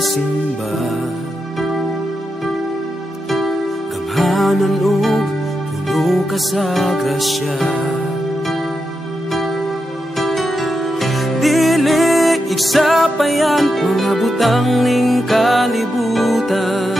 magasimba Gamhanan og puno ka sa grasya. Dili iksapayan mga butang ning kalibutan.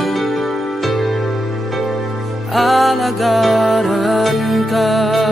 Alagaran ka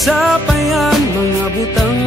iksapayan mga butang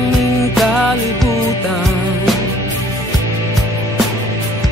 kalibutan.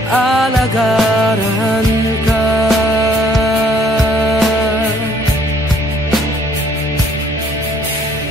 Alagaran ka.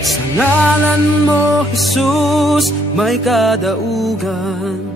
Sa ngalan mo, Jesus, may kadaugan.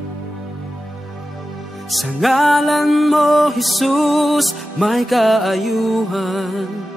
Sa ngalan mo, Jesus, may kaayuhan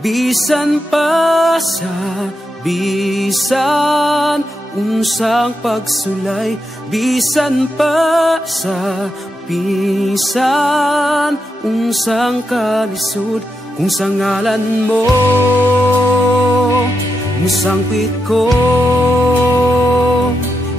Bisan pa sa bisan unsang pagsulay. Bisan pa sa bisan unsang kalisod. Kung sa ngalan mo musangpit ko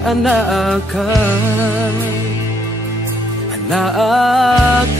anaakan anaakan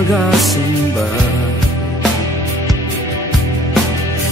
ako magasimba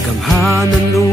Kamhanan o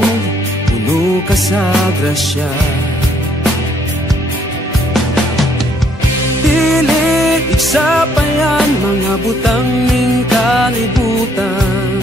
puno ka sa grasya. Dili iksapayan mga butang ning kalibutan.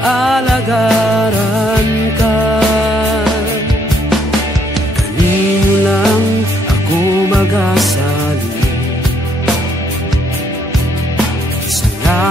Alagaran ka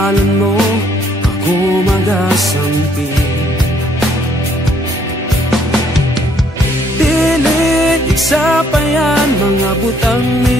ngalan mo ako magasampi. Dili iksapayan mga butang ning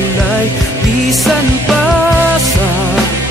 pagsulay Bisan pa sa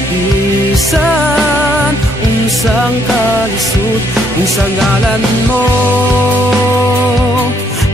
bisan. Unsang kalisod sa ngalan mo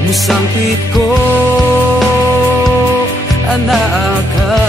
Musangpit ko Anaakan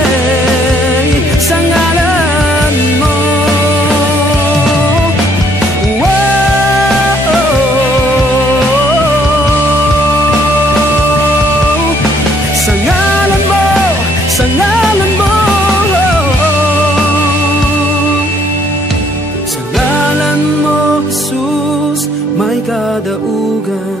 kadaugan.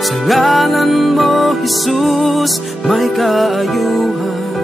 Sa ngalan mo, Jesus, may kaayuhan.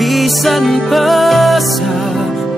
Bisan pa sa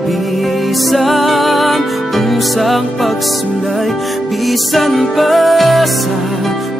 bisan Unsang pagsulay. Bisan pa sa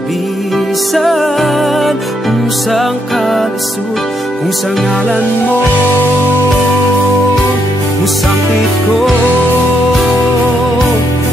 bisan Unsang kalisod Kung sa ngalan mo Musangpit ko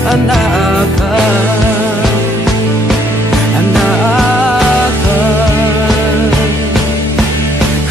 Anaakan Anaakan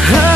ha,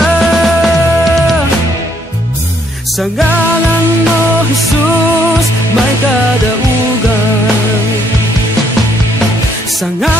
Sa ngalan mo, Jesus May kadaugan. Sa ngalan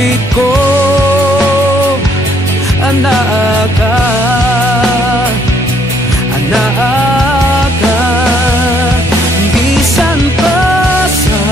pag-ibig ko Anak ka Bisan pa sa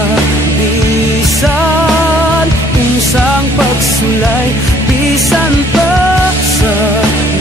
bisan Unsang pagsulay. Bisan pa sa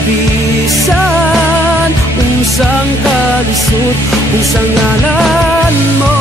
bisan Unsang kalisod Unsang ngalan mo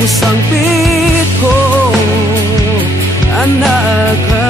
Musang pit ko. anakku